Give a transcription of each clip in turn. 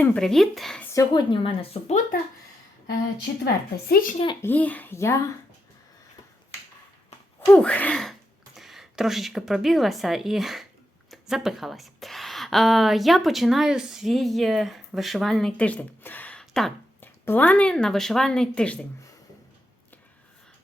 Всім привіт! Сьогодні у мене субота, е, 4 січня, і я Хух, трошечки пробіглася і запихалась. Е, Я починаю свій е, вишивальний тиждень. Так, плани на вишивальний тиждень.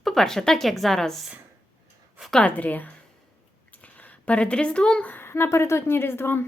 По-перше, так як зараз в кадрі перед Різдвом, напередодні Різдва,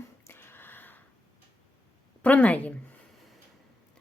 про неї.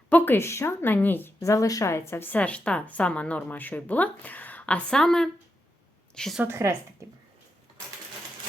Поки що на ній залишається все ж та сама норма, що й була, а саме 600 хрестиків.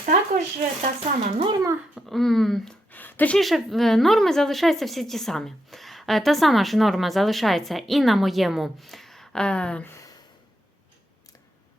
Також е, та сама норма, точніше, е, норми залишаються всі ті самі. Е, Та сама ж норма залишається і на моєму е,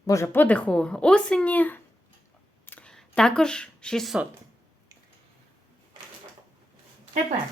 Боже, подиху осені. Також 600. Тепер.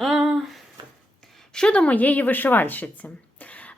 Е, щодо моєї вишивальщиці.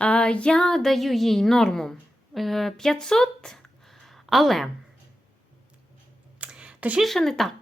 Е, я даю їй норму е, 500, але. Точніше, не так.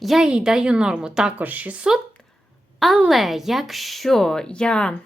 Я їй даю норму також 600, але якщо я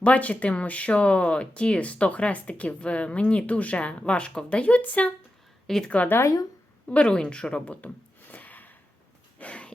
бачитиму, що ті 100 хрестиків е, мені дуже важко вдаються, відкладаю, беру іншу роботу.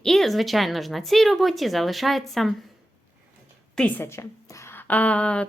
І, звичайно ж, на цій роботі залишається тисяча.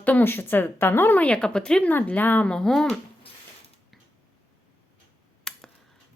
Тому що це та норма, яка потрібна для мого.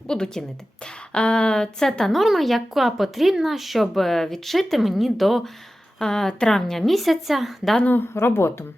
Буду тінити. Це та норма, яка потрібна, щоб відшити мені до травня місяця дану роботу.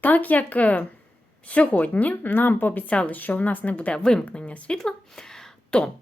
Так як е, сьогодні нам пообіцяли, що у нас не буде вимкнення світла, то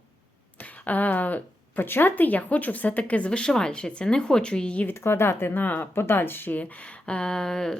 Почати я хочу все-таки з вишивальщиці. Не хочу її відкладати на подальші е,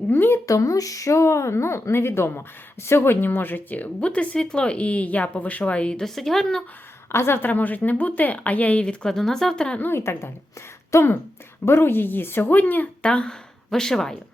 дні, тому що ну, невідомо. Сьогодні може бути світло, і я повишиваю її досить гарно, а завтра може не бути, а я її відкладу на завтра, ну і так далі. Тому беру її сьогодні та вишиваю.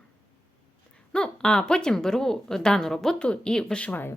Ну, а потім беру дану роботу і вишиваю.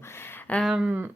Ем,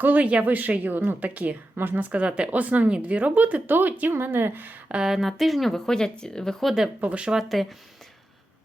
коли я вишию ну, такі, можна сказати, основні дві роботи, то ті в мене е, на тижню виходять, виходить повишивати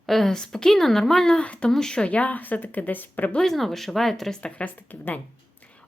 е, спокійно, нормально, тому що я все-таки десь приблизно вишиваю 300 хрестиків в день.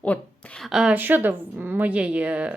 От. Е, щодо моєї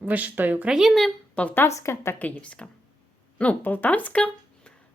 вишитої України, Полтавська та Київська. Ну, Полтавська,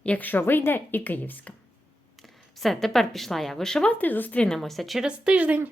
якщо вийде, і Київська. Все, тепер пішла я вишивати. Зустрінемося через тиждень.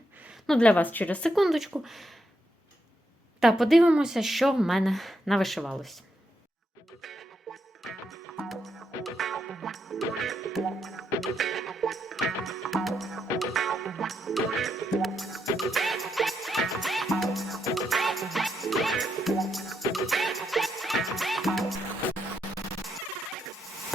Ну, для вас через секундочку. Та подивимося, що в мене навишивалось.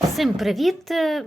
Всім привіт! Е,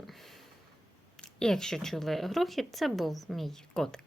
Якщо чули грохіт, це був мій кот.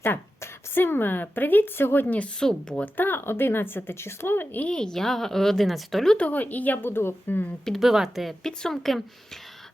Так, всім е, привіт! Сьогодні субота, 11 число, і я, е, 11 лютого, і я буду підбивати підсумки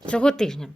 цього тижня.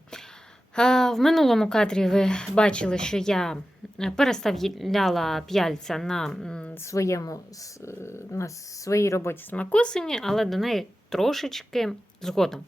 В минулому кадрі ви бачили, що я е, переставляла п'яльця на, своєму, е, на своїй роботі смакосині, але до неї трошечки згодом.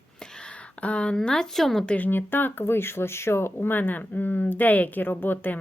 На цьому тижні так вийшло, що у мене деякі роботи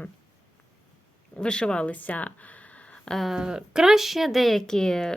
вишивалися е, краще, деякі,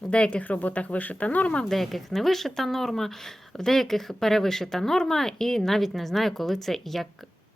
в деяких роботах вишита норма, в деяких не вишита норма, в деяких перевишита норма, і навіть не знаю, коли це як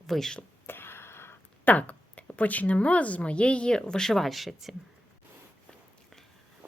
вийшло. Так, почнемо з моєї вишивальщиці.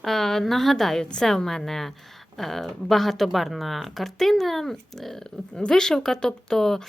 Е, Нагадаю, це в мене е, багатобарна картина, е, вишивка, тобто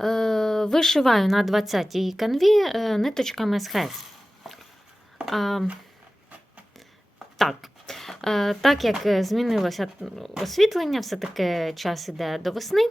е, вишиваю на 20-й канві е, ниточками з хес. А, Так. Е, Так як е, змінилося освітлення, все-таки час іде до весни.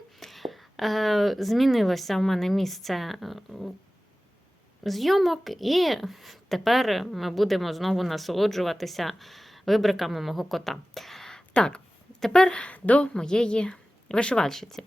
Е, Змінилося в мене місце зйомок, і тепер ми будемо знову насолоджуватися вибриками мого кота. Так, тепер до моєї вишивальщиці.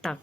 Так,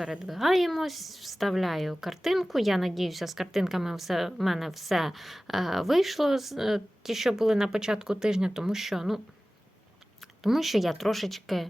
передвигаємось, вставляю картинку. Я надіюся, з картинками все, в мене все е, вийшло, е, ті, що були на початку тижня, тому що, ну, тому що я трошечки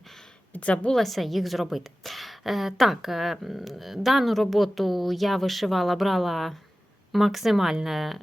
підзабулася їх зробити. Е, так, е, дану роботу я вишивала, брала максимальне.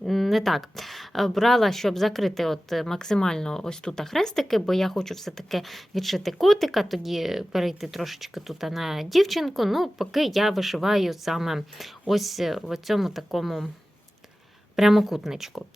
Не так. Е, Брала, щоб закрити от е, максимально ось тут хрестики, бо я хочу все-таки відшити котика, тоді перейти трошечки тут на дівчинку. Ну, поки я вишиваю саме ось е, в цьому такому прямокутничку.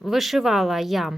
Вишивала я,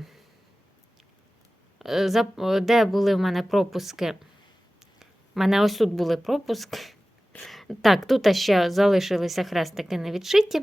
де були в мене пропуски. У мене ось тут були пропуски. Так, тут ще залишилися хрестики не відшиті.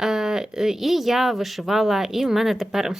Е, і я вишивала, і в мене тепер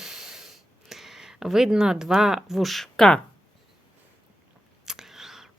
видно два вушка.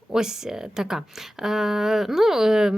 Ось е, така. Е, ну, е,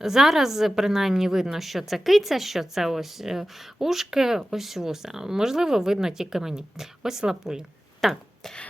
зараз, принаймні, видно, що це киця, що це ось е, ушки, ось вуса. Можливо, видно тільки мені. Ось лапулі. Так.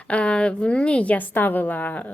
Е, в ній я ставила.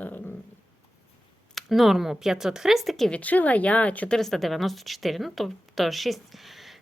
Норму 500 хрестиків відшила я 494. Ну, тобто 6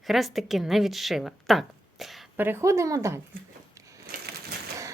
хрестиків не відшила. Так, переходимо далі.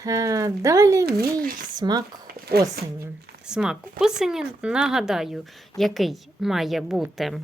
Е, Далі мій смак осені. Смак осені, нагадаю, який має бути,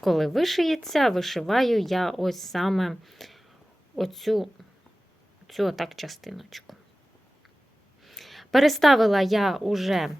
коли вишиється, вишиваю я ось саме оцю, цю отак частиночку. Переставила я уже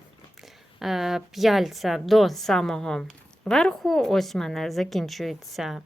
п'яльця до самого верху. Ось в мене закінчується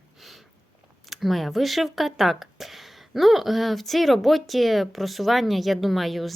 моя вишивка. Так. Ну, е, в цій роботі просування, я думаю,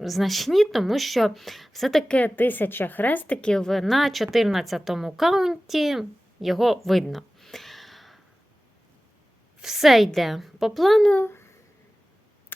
значні, тому що все-таки тисяча хрестиків на 14 му каунті його видно. Все йде по плану.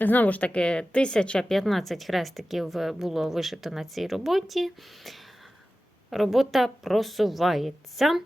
Знову ж таки, 1015 хрестиків було вишито на цій роботі. Робота просувається.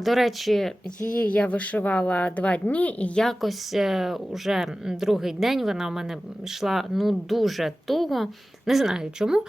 До речі, її я вишивала два дні, і якось е, уже другий день вона у мене йшла ну, дуже туго. Не знаю чому.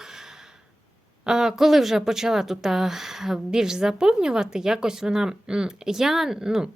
Коли вже почала тут більш заповнювати, якось вона. Я, ну,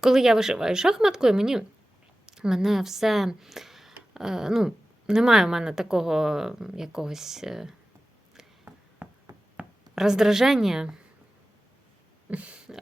коли я вишиваю шахматкою, мені мене все. е, Ну, немає в мене такого якогось. Е, роздраження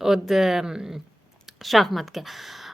від ем, шахматки.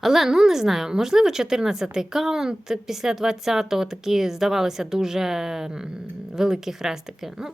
Але ну не знаю, можливо, 14-й каунт після 20-го такі здавалися дуже великі хрестики. Ну,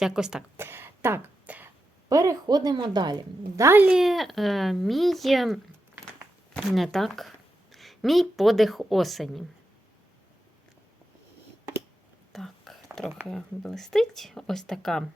якось так. Так, переходимо далі. Далі е, мій е, не так, мій подих осені. Так, трохи блистить. Ось така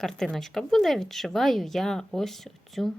картиночка буде, відшиваю я ось цю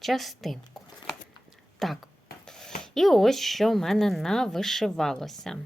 частинку. Так. І ось що в мене навишивалося.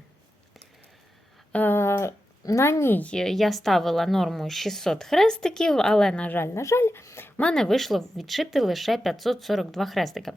Е, на ній я ставила норму 600 хрестиків, але, на жаль, на жаль, в мене вийшло відшити лише 542 хрестика.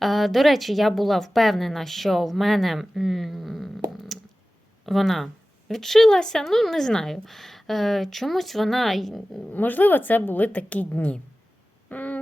Е, до речі, я була впевнена, що в мене м, вона відшилася, ну, не знаю. Е, чомусь вона, можливо, це були такі дні.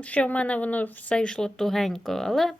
Що в мене воно все йшло тугенько, але,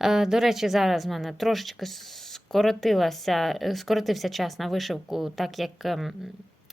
е, до речі, зараз в мене трошечки скоротилася, е, скоротився час на вишивку, так як ем,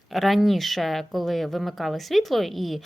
раніше, коли вимикали світло і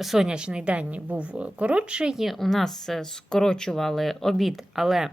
сонячний день був коротший, у нас скорочували обід, але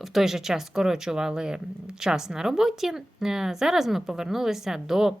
в той же час скорочували час на роботі. Е, Зараз ми повернулися до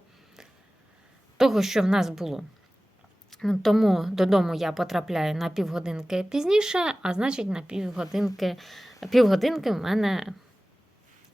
того, що в нас було. Тому додому я потрапляю на півгодинки пізніше, а значить, на півгодинки, півгодинки в мене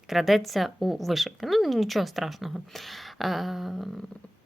крадеться у вишивки. Ну, нічого страшного. Е,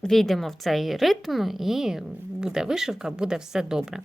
Війдемо в цей ритм, і буде вишивка, буде все добре.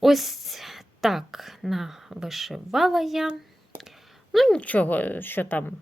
Ось так навишивала я. Ну, нічого, що там,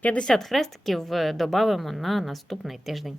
50 хрестиків додамо на наступний тиждень.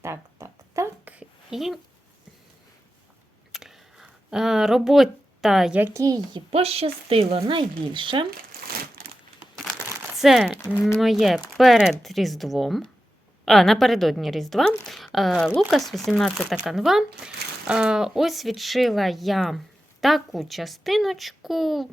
Так, так, так. І е, робота, якій пощастило найбільше, це моє перед Різдвом. А, напередодні Різдва. Е, Лукас, 18 канва. Е, Ось відшила я таку частиночку.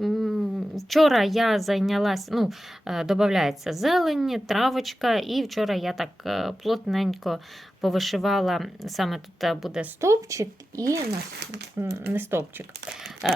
Вчора я зайнялася, ну, е, додається зелень, травочка, і вчора я так е, плотненько повишивала, саме тут е, буде стовпчик і не стовпчик.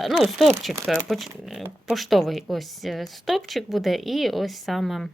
Ну, стовпчик, поштовий ось стовпчик буде, і ось саме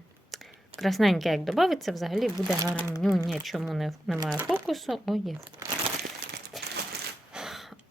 красненьке, як додається, взагалі буде гарнюня, чому не, немає фокусу. О, є.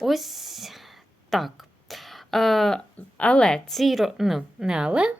Ось так. Е, але цій, ну, не але,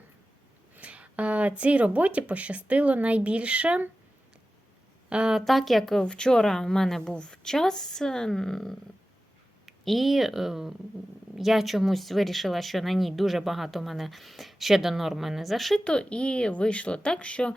е, цій роботі пощастило найбільше. Е, Так як вчора в мене був час, і я чомусь вирішила, що на ній дуже багато в мене ще до норми не зашито, і вийшло так, що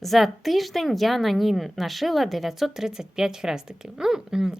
за тиждень я на ній нашила 935 хрестиків. Ну,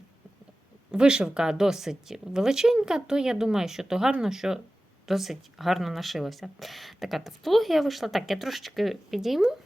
вишивка досить величенька, то я думаю, що то гарно, що досить гарно нашилося. Така тавтологія вийшла. Так, я трошечки підійму.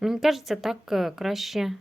Мені кажеться, так е, краще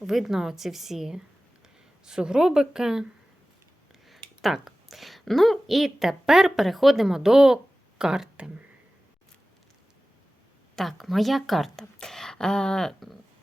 видно ці всі сугробики. Так. Ну і тепер переходимо до карти. Так, моя карта.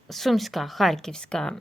Е, Сумська, Харківська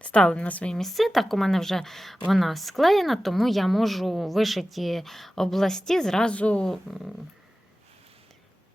стали на свої місце. Так, у мене вже вона склеєна, тому я можу вишиті області зразу.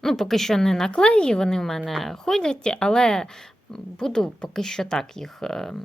Ну, поки що не на клеї, вони в мене ходять, але буду поки що так їх ем,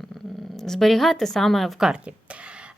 зберігати саме в карті.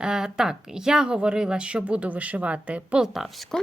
Е, Так, я говорила, що буду вишивати полтавську.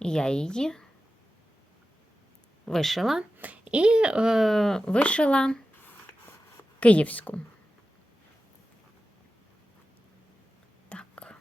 Я її вишила. І е, вишила київську. Так.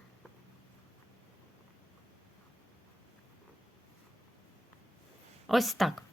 Ось так.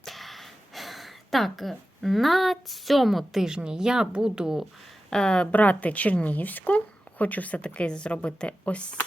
Так, на цьому тижні я буду е, брати Чернігівську. Хочу все-таки зробити ось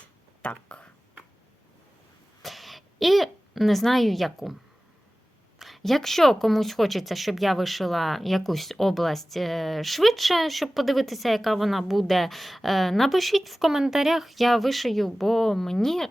так. І не знаю яку. Якщо комусь хочеться, щоб я вишила якусь область е, швидше, щоб подивитися, яка вона буде, е, напишіть в коментарях, я вишию, бо мені,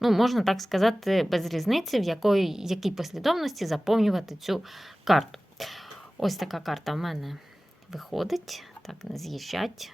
ну, можна так сказати, без різниці, в якої, якій послідовності заповнювати цю карту. Ось така карта в мене виходить. Так, не з'їжджать.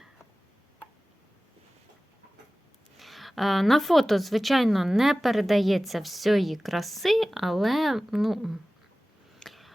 Е, На фото, звичайно, не передається всієї краси, але ну,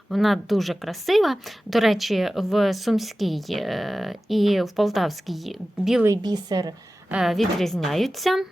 вона дуже красива. До речі, в Сумській е, і в Полтавській білий бісер е, відрізняються.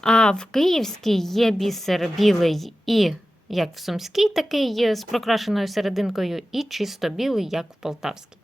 А в Київській є бісер білий і як в Сумській, такий з прокрашеною серединкою, і чисто білий, як в Полтавській.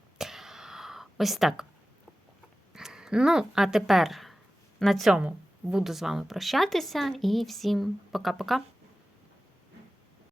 Ось так. Ну, а тепер на цьому буду з вами прощатися і всім пока-пока.